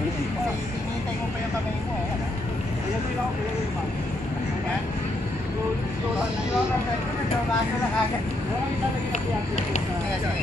Hinihintay mo pa yung kamay mo. eh. Ayan, ah. Mo lang ayan mo lang. Ayan. Slow, slow lang na yun. bago lang agad. Wala kami talaga theatrics sa... Sige, sige.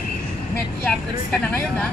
May ngayon, ha?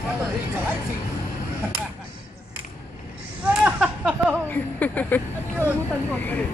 Ito, it's a light scene. Ano yun?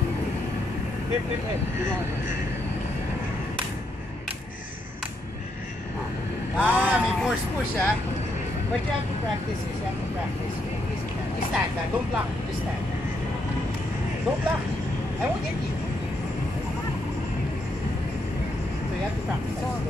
Ah, may force push, ha? But you have to practice this. You have to practice. Just stand, ha? Don't block. Just stand. Don't block. I won't hit you. So you have to practice that.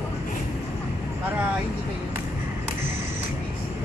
Para hindi kayo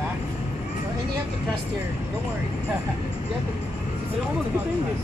diba? So, and you have to trust your, don't worry. you have to, Ayoko mag-defend eh. you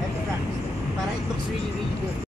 have to practice. Para it looks really, really good.